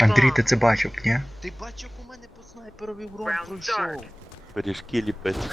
Андрій, ти це бачив, ні? Ти бачив, як у мене по снайперові урон пройшов. Пиріжки ліпить.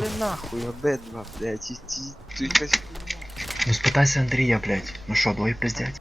Ви нахуй обидва, блядь, і ті, ти якась хуйня. Ну спитайся Андрія, блядь. Ну що, двоє пиздять?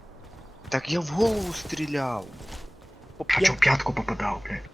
Так я в голову стріляв. А чо в п'ятку попадав, блядь?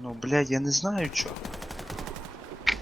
Ну, блядь, я не знаю чо.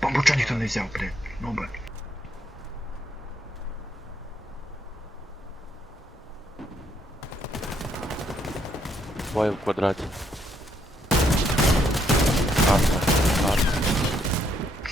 Бамбуча ніхто не взяв, блядь. Ну би. Двоє в квадраті. Арта. Арта.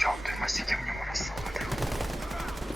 Йоп, ти масіки в ньому розсолити.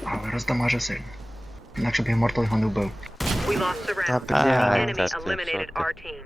Але роздамажив сильно. Інакше б Immortal його не вбив. We lost the Та round. блядь. Enemy That's it, eliminated shotgun. our team.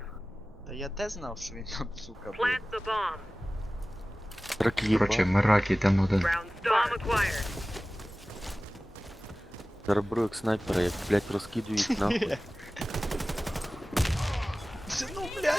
Та я де знав, що він там, сука, був. Plant the bomb. Ракіба. Короче, ми раки, там один. Round start. Bomb acquired. Зараз як снайпера, як, блядь, розкидую їх нахуй.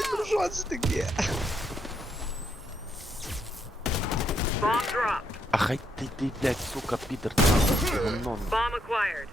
Це, Ну, блядь, ну що це таке? Bomb dropped. А хай ти, ти, блядь, сука, Пітер, нахуй, ти гамно. Bomb acquired.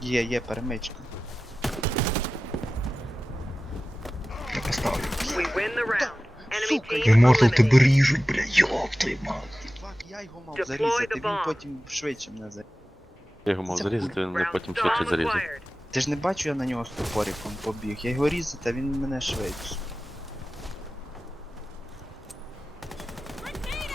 Є, є, перемичка. Я поставлю. We win the round. Сука, team Immortal тебе ріжуть, бля, йоп твою мать. Фак, я його мав зарізати, the він потім швидше мене зарізав. Я його мав зарізати, він мене потім швидше зарізав. Ти ж не бачу, я на нього з топориком побіг. Я його різати, а він мене швидше.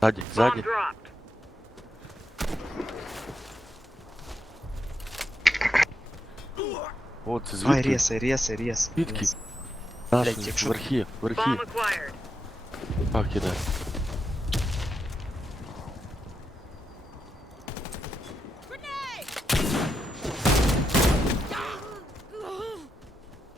Ззаді, Bomb ззаді. dropped. О, це Давай, звідки? рєсай, рєсай, рєсай. Звідки? рєсай. Наші, Блядь, якщо- верхи, верхи. Bomb acquired. Так, іде.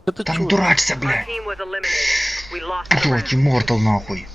Та ти Там чого? дурачся, Our бля. team was eliminated. We lost the Блять, round. Immortal нахуй.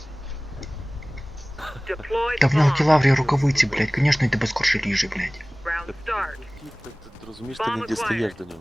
Deploy Та the в нього bomb. кілаврі рукавиці, блять, конечно, і тебе скорше ріже, блять. Round start. Ти, ти, ти розумієш, ти Bomb не дістаєш до нього.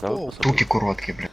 Пацани? Туки короткі, блять.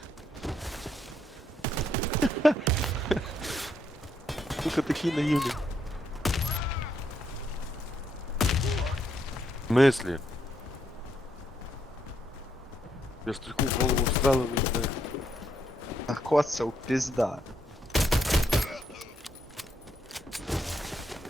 Сука, такий наївний. В смислі? Я стріху в голову встрелив і блядь. Накоцав, пізда.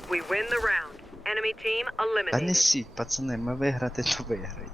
We win the round. Enemy team Та eliminated. несіть, пацани, ми виграти, то виграємо.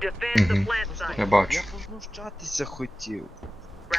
Defend the Мгм. plant site. Я бачу. Я познущатися хотів.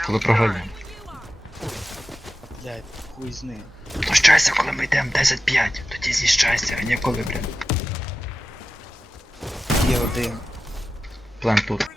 Коли програємо. Блядь, хуй з ним. То щастя, коли ми йдемо 10-5, тоді зі щастя, а не коли, блядь. Є один. План тут.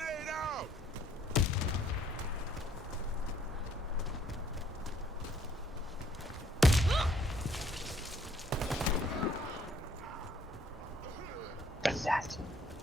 Блядь.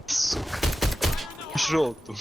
Сука. Жовту.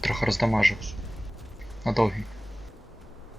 Трохи роздамажив. На довгий.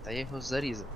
Та я його зарізати.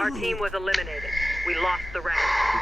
Our team was eliminated. We lost the round.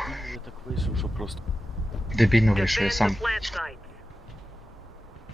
Дебільно я так вийшов, що просто. Дебільно вийшов, я Defend сам. the plant sites.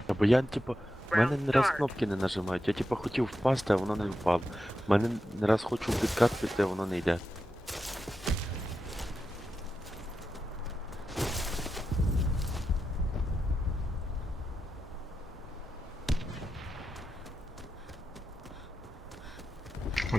Або я, типу, в мене не раз кнопки не нажимають. Я типу хотів впасти, а воно не впав. В мене не раз хочу в підкат піти, а воно не йде.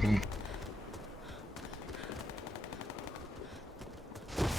Блін.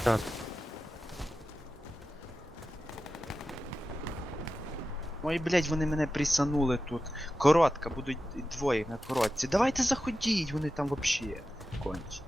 Так, Ой, блядь, вони мене присанули тут. Коротка, будуть двоє на коротці. Давайте заходіть, вони там вообще кончі.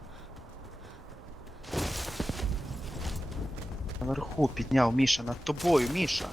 Наверху підняв Міша над тобою, Міша.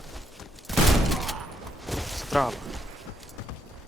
Справа.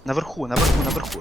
Наверху, наверху, наверху.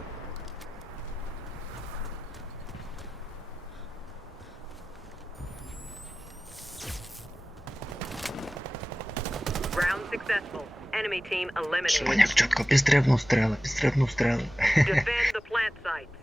Round successful. Enemy team eliminated. Поняв чітко, підстрибнув стрели, підстрибнув стрели. Defend the plant sites.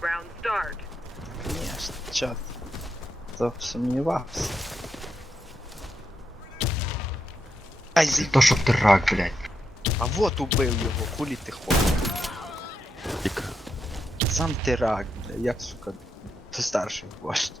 Round start. Конечно, чат. То сумнівався. Ай, зі... То, щоб ти рак, блядь. А вот убив його, хулі ти ходиш. Сам ти рак, бля, як сука. Ти старший ваш.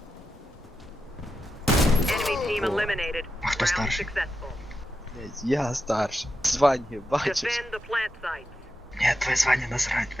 А хто старший? Блять, я старший. Звання, бачиш? Ні, твоє звання насрать.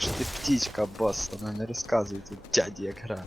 Ж ти птічка, бос, вона не розказує тут дяді як гра.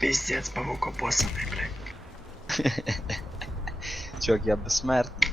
Піздець, павук обосаний, блядь. Чувак, я безсмертний.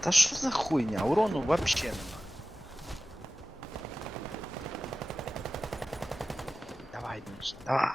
Та що за хуйня? Урону вообще нема. Давай, Міш, давай.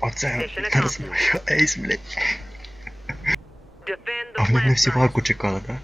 Оце. Ейс, блядь. А вони plant всі ваку чекали, да?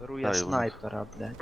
Беру я снайпера, блядь.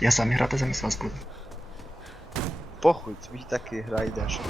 Я сам грати замість вас буду. Похуй, тобі так і гра йде, що.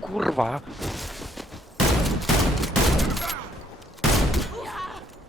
Курва.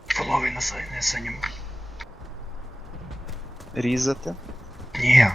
Фоловий на сай- на синьому. Різати. Ні.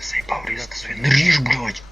Заїбав різати своє. Не ріж, блядь.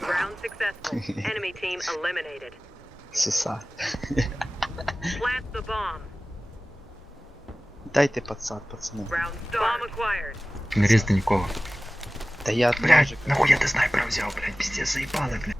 Round successful. Enemy team eliminated. Соса. Plant the bomb. Дайте пацан, пацани. Round. Bomb acquired. Не різати нікого. Та я Блядь, ножик. нахуя ти снайпера взяв, блядь, піздець, заїбали, блядь.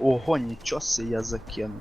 Ого, нічого си я закину.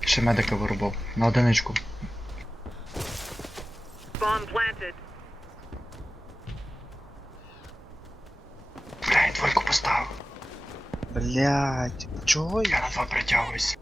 Ще медика вирубав. На одиничку. Bomb planted. Бля, я двойку поставив. Блять, чого я Я на два притягуюсь.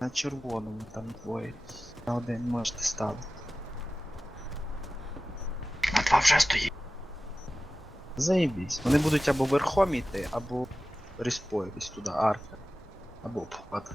на червоному там двоє. На один можете ставити. На два вже стоїть. Заєбісь. Вони будуть або верхом йти, або респоїтись туди, арка. Або обхват.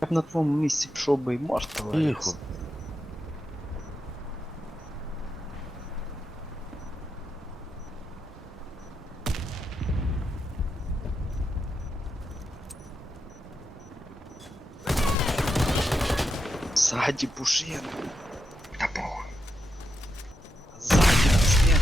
Я б на твоєму місці пішов би і може Тихо. Ззаді пушин. Та похуй. Ззаді пушин.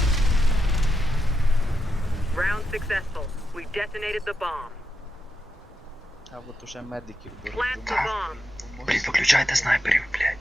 Round successful. We detonated the bomb. А от уже медиків беруть. Plant the bomb. Блін, виключайте снайперів, блядь.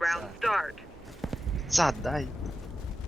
Round start. Зад дай.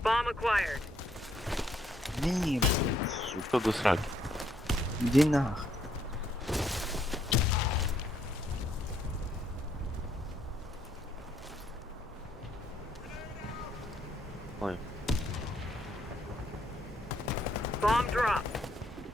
Bomb acquired. Мені, блядь, сука. До сраки? Іди нах.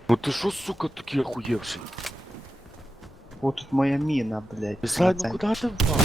Ну ти що, сука, такий охуєвший? О, тут моя міна, блядь. Писать, ну куди ти впав?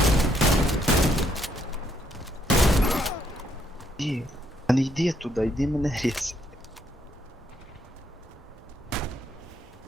Іди. А не йди туди, йди мене різ.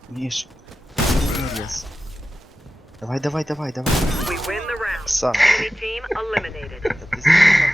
Міш, йди мене різ. Давай, давай, давай, давай. We win the round. Са. Enemy team eliminated. Та ти знімав.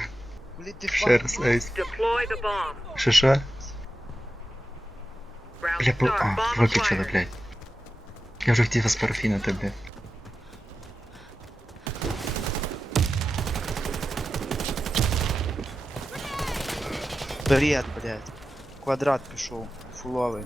Блін, ти Ще раз, Ейс. Deploy the bomb. Ще ще? Бля, по... start. А, виключили, блядь. Я вже хотів вас парафінити, блядь. Бред, блядь. Квадрат пішов. Фуловий.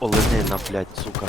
Оленина, блядь, сука.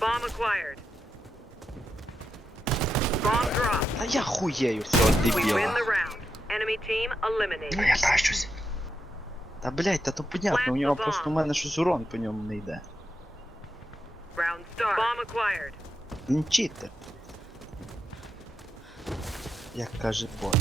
Bomb acquired. Та я хуєю цього дебіла. А я тащусь. Та блядь, та то понятно, у нього просто у мене щось урон по ньому не йде. Він читер. Як каже бот.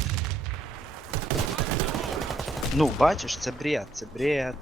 Ну, бачиш, це бред, це бред.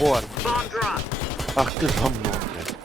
Порт. Bomb drop. Ах ти ж гамно, блядь.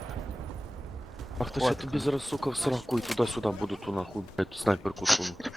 Ах ти ж я Фотка. тобі зараз, сука, в сраку і туди-сюди буду ту нахуй, блядь, ту снайперку сунути.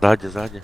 Ззаді, ззаді.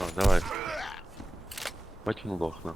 О, давай. Бать він лохна.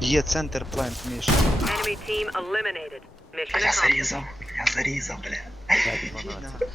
Є центр плент, Міша. Enemy team eliminated. Mission Я accomplished. зарізав, я зарізав, бля.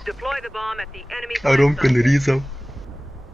Deploy the bomb at the enemy А plant Ромка site. не різав.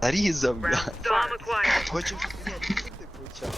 Зарізав, Round блядь. Bomb acquired. Хочу, блядь, що ти почав?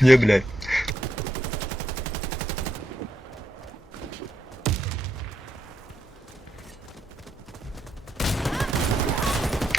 Ні, блядь.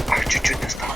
Ах, чуть-чуть не стало.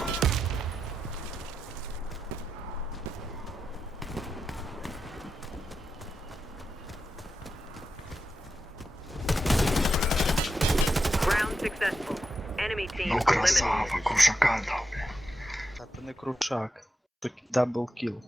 То не крушак. То дабл кіл.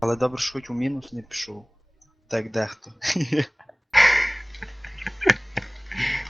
Але добре, що хоч у мінус не пішов. Так дехто.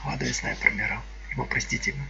Ладно, я снайпер мирав. Його простительно.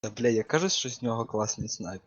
Та бля, я кажу, що з нього класний снайп.